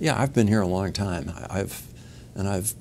Yeah, I've been here a long time. I've and I've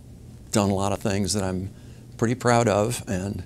done a lot of things that I'm pretty proud of, and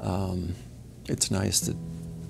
um, it's nice that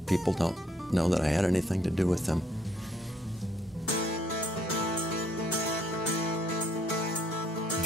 people don't know that I had anything to do with them.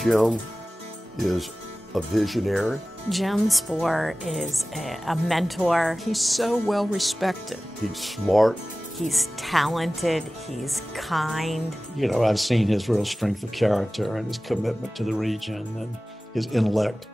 Jim is a visionary. Jim Spore is a, a mentor. He's so well respected. He's smart. He's talented. He's kind. You know, I've seen his real strength of character and his commitment to the region and his intellect,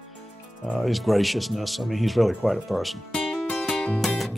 uh, his graciousness. I mean, he's really quite a person.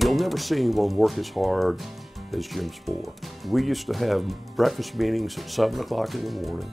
You'll never see anyone work as hard as Jim Spore. We used to have breakfast meetings at 7 o'clock in the morning,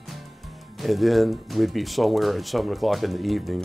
and then we'd be somewhere at 7 o'clock in the evening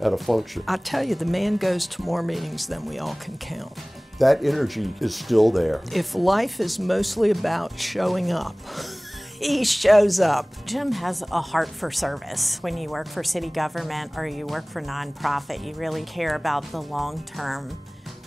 at a function. I tell you, the man goes to more meetings than we all can count. That energy is still there. If life is mostly about showing up, he shows up. Jim has a heart for service. When you work for city government or you work for nonprofit, you really care about the long-term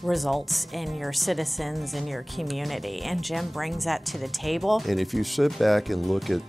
results in your citizens and your community. And Jim brings that to the table. And if you sit back and look at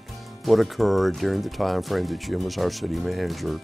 what occurred during the time frame that Jim was our city manager,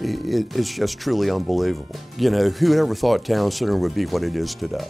it, it's just truly unbelievable. You know, who ever thought Town Center would be what it is today?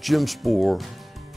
Jim Spore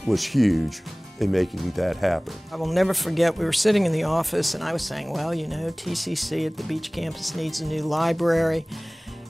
was huge in making that happen. I will never forget, we were sitting in the office and I was saying, well, you know, TCC at the beach campus needs a new library.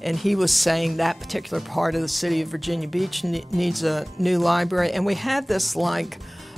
And he was saying that particular part of the city of Virginia Beach needs a new library. And we had this like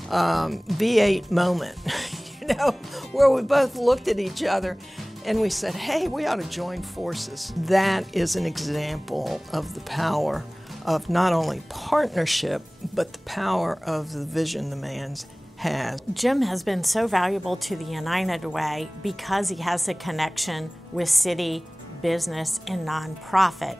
um, V8 moment, you know, where we both looked at each other and we said, hey, we ought to join forces. That is an example of the power of not only partnership, but the power of the vision the man's has. Jim has been so valuable to the United Way because he has a connection with city business and nonprofit.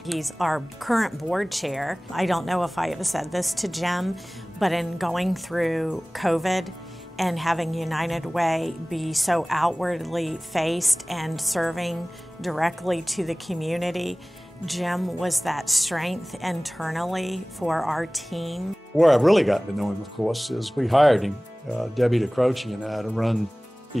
He's our current board chair. I don't know if I have said this to Jim, but in going through COVID and having United Way be so outwardly faced and serving directly to the community, Jim was that strength internally for our team. Where I've really gotten to know him, of course, is we hired him, uh, Debbie DiCroce and I, to run the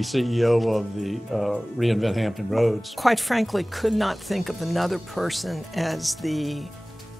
CEO of the uh, Reinvent Hampton Roads. Quite frankly, could not think of another person as the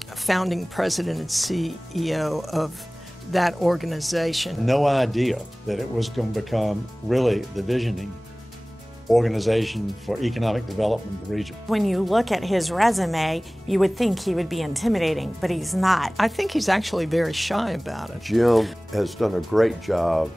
founding president and CEO of that organization. No idea that it was going to become really the visioning organization for economic development of the region. When you look at his resume, you would think he would be intimidating, but he's not. I think he's actually very shy about it. Jim has done a great job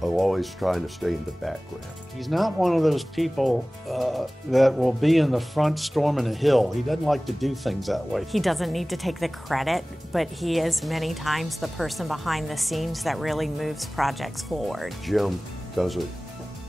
of always trying to stay in the background. He's not one of those people uh, that will be in the front storming a hill. He doesn't like to do things that way. He doesn't need to take the credit, but he is many times the person behind the scenes that really moves projects forward. Jim doesn't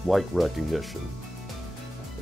like recognition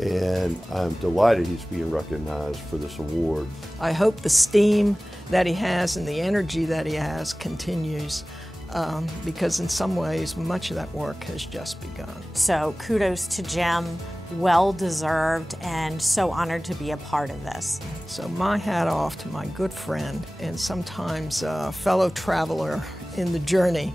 and I'm delighted he's being recognized for this award. I hope the steam that he has and the energy that he has continues um, because in some ways much of that work has just begun. So kudos to Jim, well deserved and so honored to be a part of this. So my hat off to my good friend and sometimes uh, fellow traveler in the journey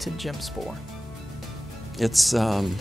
to Jim Spore. It's, um,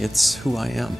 it's who I am.